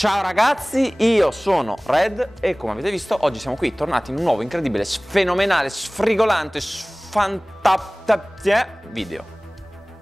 Ciao ragazzi, io sono Red e come avete visto oggi siamo qui tornati in un nuovo incredibile, fenomenale, sfrigolante, sfantaptaptie video.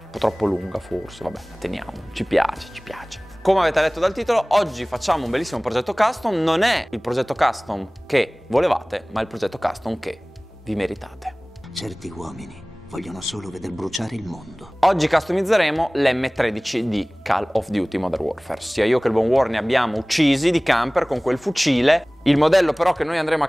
Un po' troppo lunga forse, vabbè, teniamo, ci piace, ci piace. Come avete letto dal titolo, oggi facciamo un bellissimo progetto custom, non è il progetto custom che volevate, ma il progetto custom che vi meritate. Certi uomini vogliono solo veder bruciare il mondo. Oggi customizzeremo l'M13 di Call of Duty Modern Warfare. Sia io che il buon War ne abbiamo uccisi di camper con quel fucile. Il modello però che noi andremo a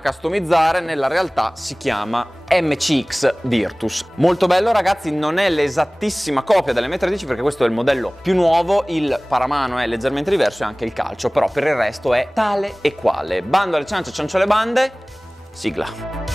customizzare nella realtà si chiama MCX Virtus. Molto bello ragazzi, non è l'esattissima copia dell'M13 perché questo è il modello più nuovo, il paramano è leggermente diverso e anche il calcio, però per il resto è tale e quale. Bando alle ciance, ciancio alle bande, sigla.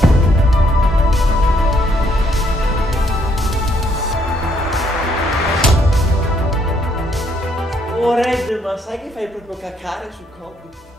Oh Red, ma sai che fai proprio cacare su Kobe?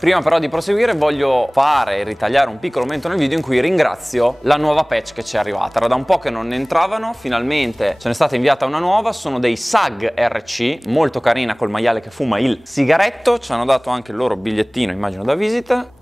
Prima però di proseguire voglio fare e ritagliare un piccolo momento nel video in cui ringrazio la nuova patch che ci è arrivata. Era da un po' che non ne entravano, finalmente ce n'è stata inviata una nuova, sono dei SAG RC, molto carina col maiale che fuma il sigaretto, ci hanno dato anche il loro bigliettino immagino da visita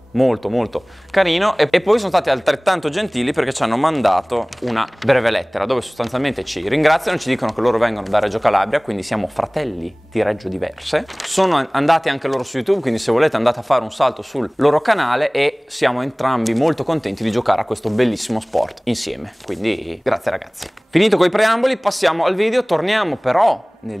molto molto carino e, e, poi sono stati altrettanto gentili perché ci hanno mandato una breve lettera dove sostanzialmente ci ringraziano, ci dicono che loro vengono da Reggio Calabria, quindi siamo fratelli di Reggio diverse. Sono andati anche loro su YouTube, quindi se volete andate a fare un salto sul loro canale e siamo entrambi molto contenti di giocare a questo bellissimo sport insieme. Quindi grazie ragazzi. Finito con i preamboli, passiamo al video, torniamo però nel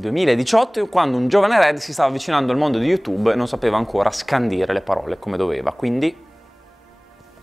2018 quando un giovane Red si stava avvicinando al mondo di YouTube e non sapeva ancora scandire le parole come doveva, quindi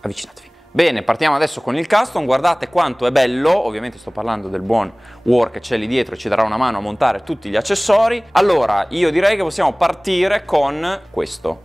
avvicinatevi. Bene, partiamo adesso con il custom, guardate quanto è bello, ovviamente sto parlando del buon War che c'è lì dietro e ci darà una mano a montare tutti gli accessori. Allora, io direi che possiamo partire con questo,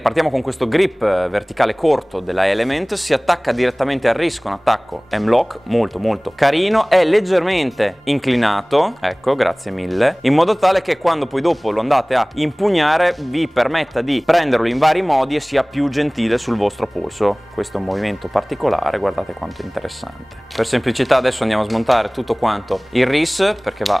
Partiamo con questo grip eh, verticale corto della Element, si attacca direttamente al risco, un attacco M-Lock molto molto carino, è leggermente inclinato, ecco grazie mille, in modo tale che quando poi dopo lo andate a impugnare vi permetta di prenderlo in vari modi e sia più gentile sul vostro polso. Questo è un movimento particolare, guardate quanto interessante. Per semplicità adesso andiamo a smontare tutto quanto il RIS, perché va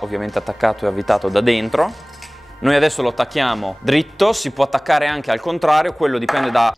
ovviamente attaccato e avvitato da dentro, noi adesso lo attacchiamo dritto, si può attaccare anche al contrario, quello dipende da,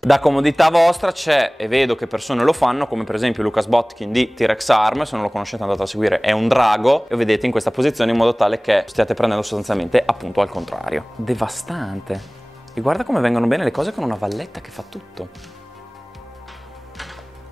da comodità vostra, c'è e vedo che persone lo fanno, come per esempio Lucas Botkin di T-Rex Arm, se non lo conoscete andate a seguire, è un drago e vedete in questa posizione in modo tale che stiate prendendo sostanzialmente appunto al contrario. Devastante. E guarda come vengono bene le cose con una valletta che fa tutto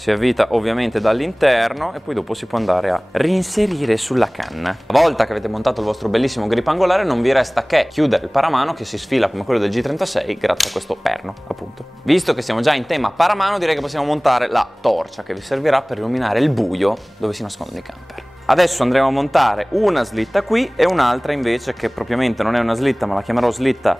si avvita ovviamente dall'interno e poi dopo si può andare a reinserire sulla canna. Una volta che avete montato il vostro bellissimo grip angolare non vi resta che chiudere il paramano che si sfila come quello del G36 grazie a questo perno appunto. Visto che siamo già in tema paramano direi che possiamo montare la torcia che vi servirà per illuminare il buio dove si nascondono i camper. Adesso andremo a montare una slitta qui e un'altra invece che propriamente non è una slitta ma la chiamerò slitta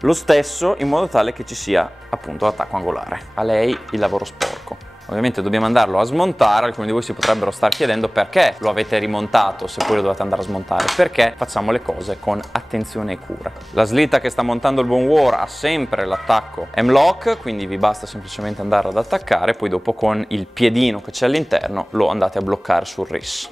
lo stesso in modo tale che ci sia appunto l'attacco angolare. A lei il lavoro sporco. Ovviamente dobbiamo andarlo a smontare, alcuni di voi si potrebbero star chiedendo perché lo avete rimontato se poi lo dovete andare a smontare, perché facciamo le cose con attenzione e cura. La slitta che sta montando il buon War ha sempre l'attacco M-Lock, quindi vi basta semplicemente andare ad attaccare, poi dopo con il piedino che c'è all'interno lo andate a bloccare sul RIS.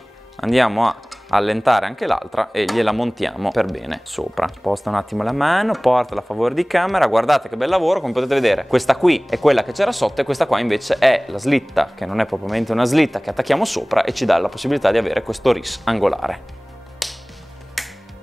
Andiamo a allentare anche l'altra e gliela montiamo per bene sopra. Sposta un attimo la mano, portala a favore di camera, guardate che bel lavoro, come potete vedere questa qui è quella che c'era sotto e questa qua invece è la slitta, che non è propriamente una slitta, che attacchiamo sopra e ci dà la possibilità di avere questo ris angolare.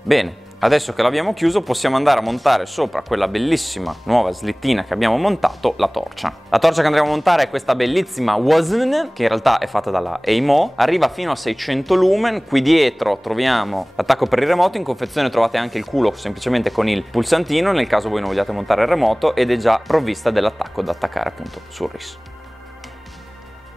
Bene, Adesso che l'abbiamo chiuso possiamo andare a montare sopra quella bellissima nuova slittina che abbiamo montato la torcia. La torcia che andremo a montare è questa bellissima Wasn che in realtà è fatta dalla Eimo, arriva fino a 600 lumen, qui dietro troviamo l'attacco per il remoto, in confezione trovate anche il culo semplicemente con il pulsantino nel caso voi non vogliate montare il remoto ed è già provvista dell'attacco da attaccare appunto sul RIS.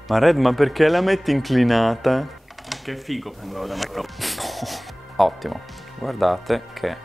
Ma Red, ma perché la metti inclinata? Che figo prenderò da McDonald's. Ottimo. Guardate che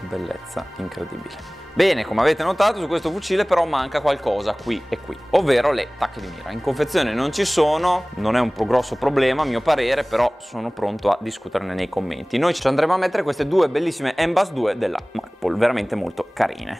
bellezza incredibile. Bene, come avete notato su questo fucile però manca qualcosa qui e qui, ovvero le tacche di mira. In confezione non ci sono, non è un grosso problema a mio parere, però sono pronto a discuterne nei commenti. Noi ci andremo a mettere queste due bellissime Embas 2 della Magpul, veramente molto carine.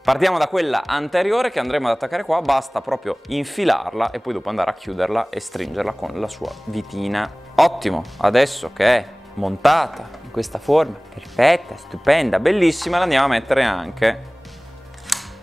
Partiamo da quella anteriore che andremo ad attaccare qua, basta proprio infilarla e poi dopo andare a chiuderla e stringerla con la sua vitina. Ottimo, adesso che è montata in questa forma, perfetta, stupenda, bellissima, la andiamo a mettere anche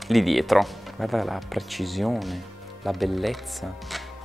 lì dietro. Guarda la precisione, la bellezza.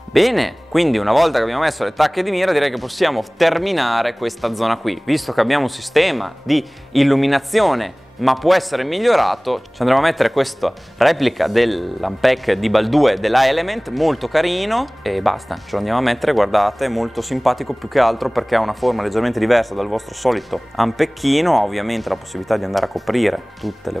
Bene, quindi una volta che abbiamo messo le tacche di mira direi che possiamo terminare questa zona qui. Visto che abbiamo un sistema di illuminazione ma può essere migliorato. Ci andremo a mettere questa replica dell'Ampec di Baldue della Element, molto carino e basta, ce lo andiamo a mettere, guardate, molto simpatico più che altro perché ha una forma leggermente diversa dal vostro solito Ampecchino, ha ovviamente la possibilità di andare a coprire tutte le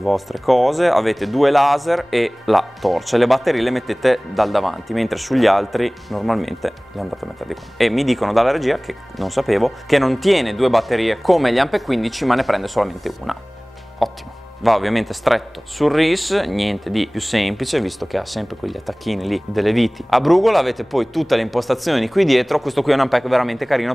vostre cose, avete due laser e la torcia, le batterie le mettete dal davanti, mentre sugli altri normalmente le andate a mettere di qua. E mi dicono dalla regia, che non sapevo, che non tiene due batterie come gli Ampec 15 ma ne prende solamente una ottimo. Va ovviamente stretto sul RIS, niente di più semplice visto che ha sempre quegli attacchini lì delle viti. A Brugola avete poi tutte le impostazioni qui dietro, questo qui è un unpack veramente carino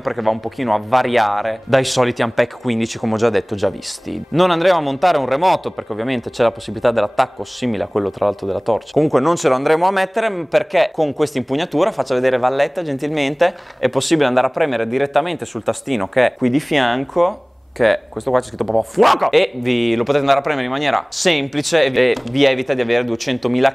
perché va un pochino a variare dai soliti unpack 15 come ho già detto già visti. Non andremo a montare un remoto perché ovviamente c'è la possibilità dell'attacco simile a quello tra l'altro della torcia. Comunque non ce lo andremo a mettere perché con questa impugnatura, faccio vedere Valletta gentilmente, è possibile andare a premere direttamente sul tastino che è qui di fianco che questo qua c'è scritto proprio fuoco e vi, lo potete andare a premere in maniera semplice e vi, vi evita di avere 200.000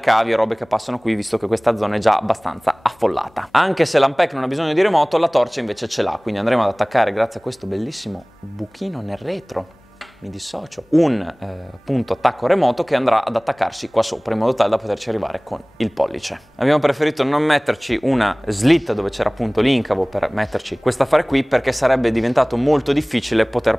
cavi e robe che passano qui visto che questa zona è già abbastanza affollata. Anche se l'Ampec non ha bisogno di remoto, la torcia invece ce l'ha, quindi andremo ad attaccare grazie a questo bellissimo buchino nel retro mi dissocio, un eh, punto attacco remoto che andrà ad attaccarsi qua sopra in modo tale da poterci arrivare con il pollice. Abbiamo preferito non metterci una slit dove c'era appunto l'incavo per metterci questo affare qui perché sarebbe diventato molto difficile poter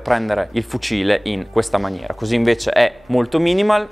prendere il fucile in questa maniera. Così invece è molto minimal,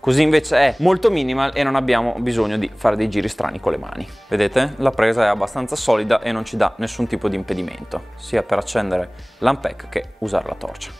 così invece è molto minimal e non abbiamo bisogno di fare dei giri strani con le mani. Vedete? La presa è abbastanza solida e non ci dà nessun tipo di impedimento, sia per accendere l'Ampec che usare la torcia.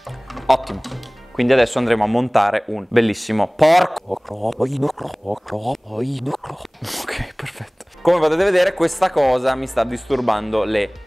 Ottimo! Quindi adesso andremo a montare un bellissimo porco. Ok, perfetto. Come potete vedere questa cosa mi sta disturbando le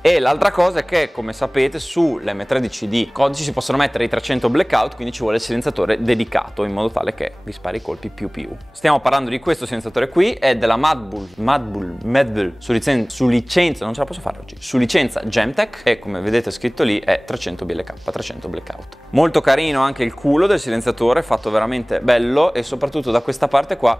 e l'altra cosa è che, come sapete, sull'M13D codici si possono mettere i 300 blackout, quindi ci vuole il silenziatore dedicato in modo tale che vi spari i colpi più più. Stiamo parlando di questo silenziatore qui, è della Madbull, Madbull, Madbull, su, licen su licenza, non ce la posso fare oggi, su licenza Gemtech e come vedete scritto lì è 300 BLK, 300 blackout. Molto carino anche il culo del silenziatore, fatto veramente bello e soprattutto da questa parte qua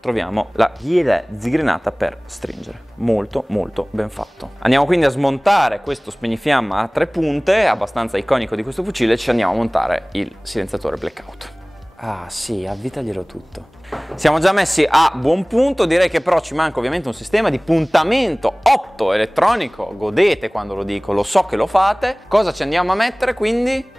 troviamo la ghiera zigrinata per stringere. Molto molto ben fatto. Andiamo quindi a smontare questo spegnifiamma a tre punte, abbastanza iconico di questo fucile, ci andiamo a montare il silenziatore blackout. Ah sì, avvitaglielo tutto. Siamo già messi a buon punto, direi che però ci manca ovviamente un sistema di puntamento 8 elettronico, godete quando lo dico, lo so che lo fate. Cosa ci andiamo a mettere quindi?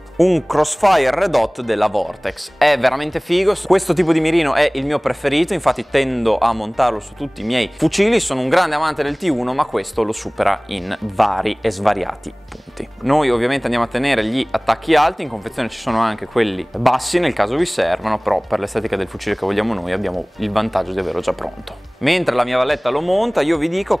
Un Crossfire Red Hot della Vortex. È veramente figo, questo tipo di mirino è il mio preferito, infatti tendo a montarlo su tutti i miei fucili, sono un grande amante del T1 ma questo lo supera in vari e svariati punti. Noi ovviamente andiamo a tenere gli attacchi alti, in confezione ci sono anche quelli bassi nel caso vi servano, però per l'estetica del fucile che vogliamo noi abbiamo il vantaggio di averlo già pronto. Mentre la mia valletta lo monta, io vi dico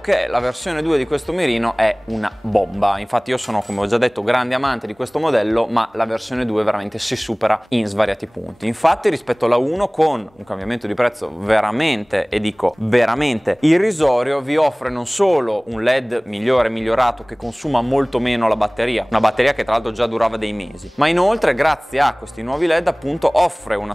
che la versione 2 di questo mirino è una bomba. Infatti io sono, come ho già detto, grande amante di questo modello, ma la versione 2 veramente si supera in svariati punti. Infatti rispetto alla 1 con un cambiamento di prezzo veramente, e dico veramente irrisorio, vi offre non solo un LED migliore, migliorato, che consuma molto meno la batteria, una batteria che tra l'altro già durava dei mesi, ma inoltre grazie a questi nuovi LED appunto offre una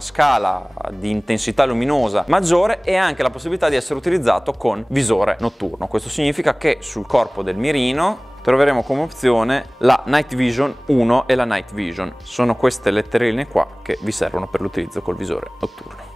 scala di intensità luminosa maggiore e anche la possibilità di essere utilizzato con visore notturno. Questo significa che sul corpo del mirino troveremo come opzione la Night Vision 1 e la Night Vision. Sono queste letterine qua che vi servono per l'utilizzo col visore notturno.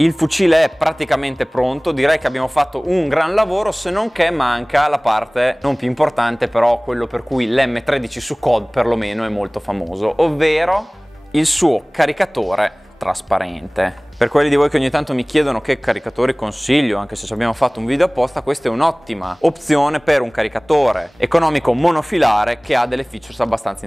Il fucile è praticamente pronto, direi che abbiamo fatto un gran lavoro se non che manca la parte non più importante però quello per cui l'M13 su COD perlomeno è molto famoso, ovvero il suo caricatore trasparente. Per quelli di voi che ogni tanto mi chiedono che caricatori consiglio, anche se ci abbiamo fatto un video apposta, questa è un'ottima opzione per un caricatore economico monofilare che ha delle features abbastanza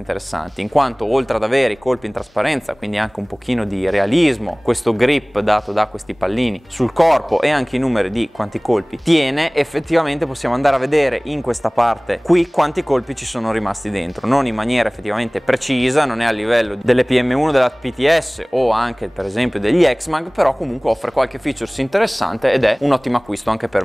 interessanti, in quanto oltre ad avere i colpi in trasparenza, quindi anche un pochino di realismo, questo grip dato da questi pallini sul corpo e anche i numeri di quanti colpi tiene, effettivamente possiamo andare a vedere in questa parte qui quanti colpi ci sono rimasti dentro, non in maniera effettivamente precisa, non è a livello delle PM1 della PTS o anche per esempio degli X-Mag, Mustang però comunque offre qualche features interessante ed è un ottimo acquisto anche per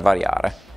variare.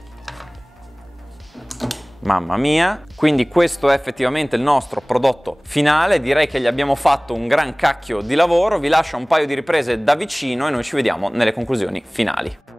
Mamma mia, quindi questo è effettivamente il nostro prodotto finale, direi che gli abbiamo fatto un gran cacchio di lavoro, vi lascio un paio di riprese da vicino e noi ci vediamo nelle conclusioni finali.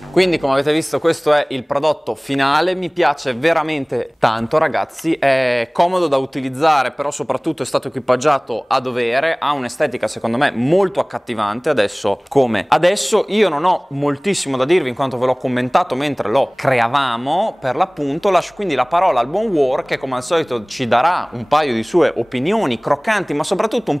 Quindi come avete visto questo è il prodotto finale, mi piace veramente tanto ragazzi, è comodo da utilizzare però soprattutto è stato equipaggiato a dovere, ha un'estetica secondo me molto accattivante adesso come adesso. Io non ho moltissimo da dirvi in quanto ve l'ho commentato mentre lo creavamo per l'appunto, lascio quindi la parola al buon War che come al solito ci darà un paio di sue opinioni croccanti ma soprattutto un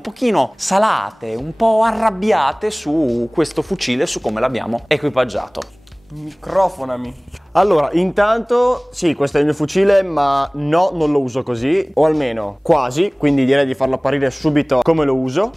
pochino salate, un po' arrabbiate su questo fucile, su come l'abbiamo equipaggiato. Microfonami. Allora, intanto, sì, questo è il mio fucile, ma no, non lo uso così, o almeno quasi, quindi direi di farlo apparire subito come lo uso.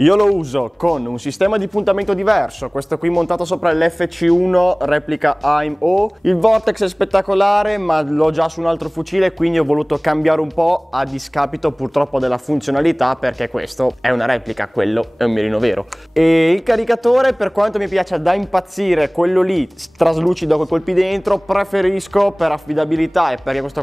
Io lo uso con un sistema di puntamento diverso, questo qui montato sopra l'FC1 replica AIM-O. Il Vortex è spettacolare ma l'ho già su un altro fucile quindi ho voluto cambiare un po' a discapito purtroppo della funzionalità perché questo è una replica, quello è un mirino vero. E il caricatore per quanto mi piace da impazzire, quello lì traslucido con colpi dentro, preferisco per affidabilità e perché questo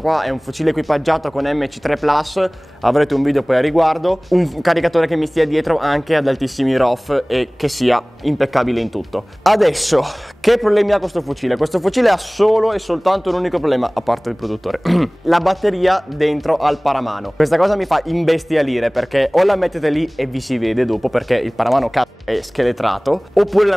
qua è un fucile equipaggiato con MC3 Plus, avrete un video poi a riguardo, un caricatore che mi stia dietro anche anche ad altissimi ROF e che sia impeccabile in tutto. Adesso, che problemi ha questo fucile? Questo fucile ha solo e soltanto un unico problema, a parte il produttore. la batteria dentro al paramano. Questa cosa mi fa imbestialire perché o la mettete lì e vi si vede dopo perché il paramano cazzo è scheletrato, oppure la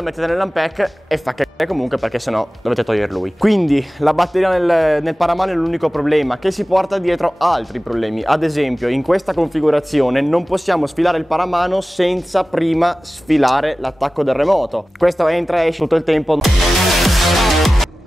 mettete nell'ampec e fa che comunque perché sennò dovete togliere lui. Quindi la batteria nel, nel paramano è l'unico problema che si porta dietro altri problemi. Ad esempio in questa configurazione non possiamo sfilare il paramano senza prima sfilare l'attacco del remoto. Questo entra e esce tutto il tempo.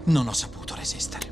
Non ho saputo resistere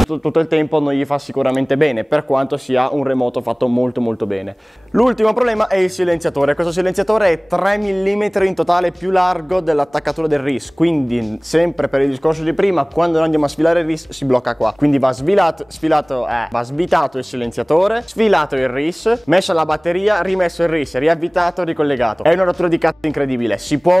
tutto il tempo non gli fa sicuramente bene, per quanto sia un remoto fatto molto molto bene. L'ultimo problema è il silenziatore. Questo silenziatore è 3 mm in totale più largo dell'attaccatura del RIS, quindi sempre per il discorso di prima, quando noi andiamo a sfilare il RIS si blocca qua. Quindi va sfilato, sfilato, eh, va svitato il silenziatore, sfilato il RIS, messa la batteria, rimesso il RIS, riavvitato, ricollegato. È una rottura di cazzo incredibile. Si può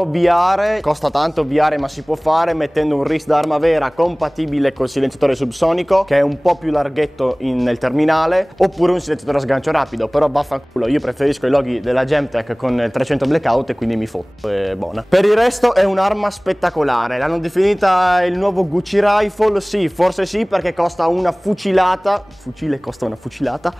ovviare, costa tanto ovviare, ma si può fare mettendo un RIS d'arma vera compatibile col silenziatore subsonico che è un po' più larghetto in, nel terminale, oppure un silenziatore a sgancio rapido, però vaffanculo, io preferisco i loghi della Gemtech con 300 blackout e quindi mi fotto, è buona. Per il resto è un'arma spettacolare, l'hanno definita il nuovo Gucci Rifle, sì, forse sì, perché costa una fucilata, fucile costa una fucilata,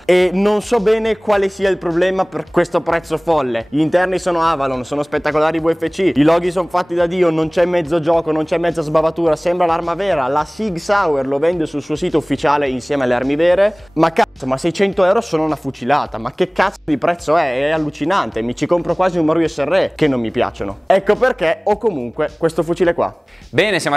e non so bene quale sia il problema per questo prezzo folle. Gli interni sono Avalon, sono spettacolari VFC, i loghi sono fatti da Dio, non c'è mezzo gioco, non c'è mezza sbavatura, sembra l'arma vera, la Sig Sauer lo vende sul suo sito sito ufficiale insieme alle armi vere, ma cazzo, ma 600 euro sono una fucilata, ma che cazzo di prezzo è? È allucinante, mi ci compro quasi un Mario SRE che non mi piacciono. Ecco perché ho comunque questo fucile qua. Bene, siamo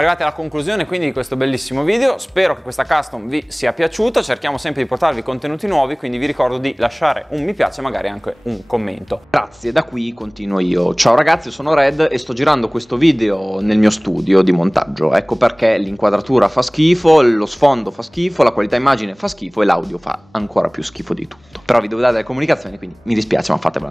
arrivati alla conclusione quindi di questo bellissimo video, spero che questa custom vi sia piaciuta, cerchiamo sempre di portarvi contenuti nuovi, quindi vi ricordo di lasciare un mi piace e magari anche un commento. Grazie, da qui continuo io. Ciao ragazzi, sono Red e sto girando questo video nel mio studio di montaggio, ecco perché l'inquadratura fa schifo, lo sfondo fa schifo, la qualità immagine fa schifo e l'audio fa ancora più schifo di tutto. Però vi devo dare delle comunicazioni, quindi mi dispiace ma fatevelo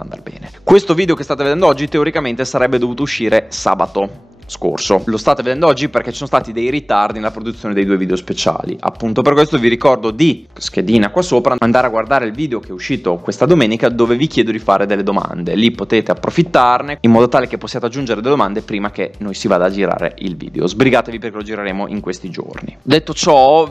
andare bene. Questo video che state vedendo oggi teoricamente sarebbe dovuto uscire sabato scorso. Lo state vedendo oggi perché ci sono stati dei ritardi nella produzione dei due video speciali. Appunto per questo vi ricordo di, schedina qua sopra, andare a guardare il video che è uscito questa domenica dove vi chiedo di fare delle domande. Lì potete approfittarne in modo tale che possiate aggiungere delle domande prima che noi si vada a girare il video. Sbrigatevi perché lo gireremo in questi giorni. Detto ciò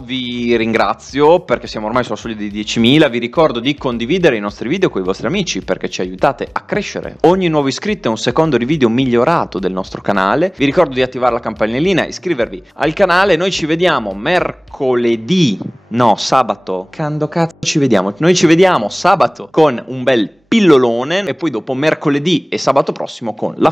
vi ringrazio perché siamo ormai sulla soglia di 10.000. Vi ricordo di condividere i nostri video con i vostri amici perché ci aiutate a crescere. Ogni nuovo iscritto è un secondo di video migliorato del nostro canale. Vi ricordo di attivare la campanellina, iscrivervi al canale. Noi ci vediamo mercoledì, no, sabato. Quando cazzo ci vediamo? Noi ci vediamo sabato con un bel pillolone e poi dopo mercoledì e sabato prossimo con la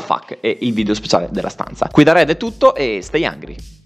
FAC e il video speciale della stanza. Qui da Red è tutto e stay hungry.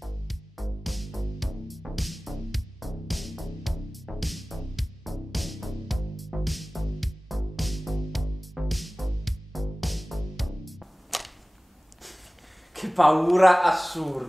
Paura assurda.